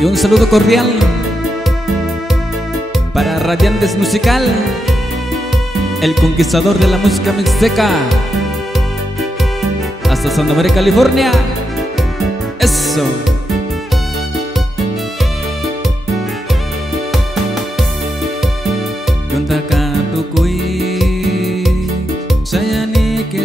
Y un saludo cordial para Radiantes Musical, el conquistador de la música mixteca, hasta Santa María, California. Eso.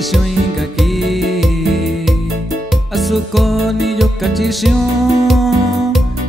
Soy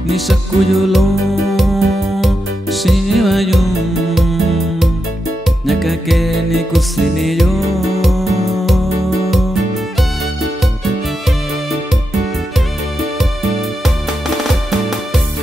kachisyo ni sakuyulo sibayo nyakake ni kusini yo.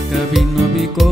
Kabino biko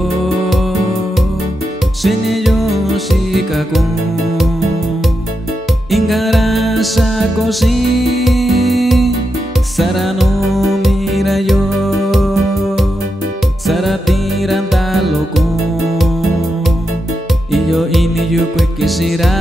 sini yo shikaku ingara sakosi sarano yo pues quisiera.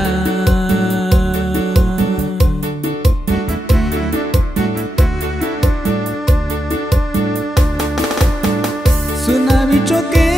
Tsunami choque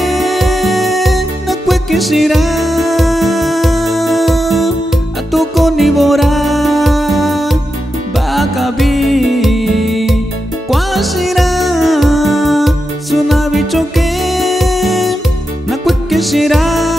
no pues quisiera. A tu conibora bakabi kwasira Tsunami choque no pues quisiera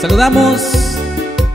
Saludamos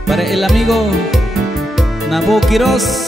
para el amigo Nabo Quiroz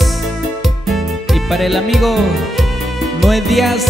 y para el amigo Noé Díaz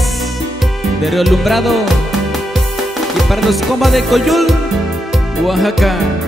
de Río Lumbrado y para los combas de Coyul, Oaxaca.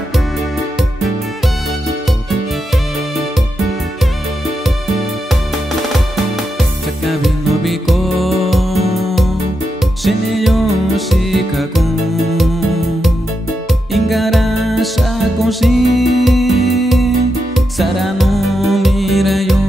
Sakosi sarano mirayo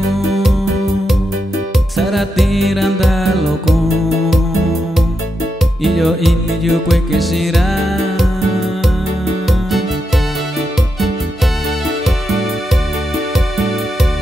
saratiranda loko y yo ini yo pues quisiera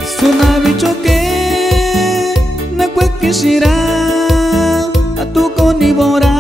Tsunami choque na pues quisiera a tu conibora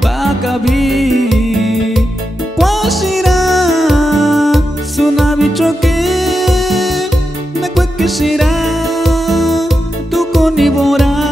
bakabi pues quisiera tu conibora bakabi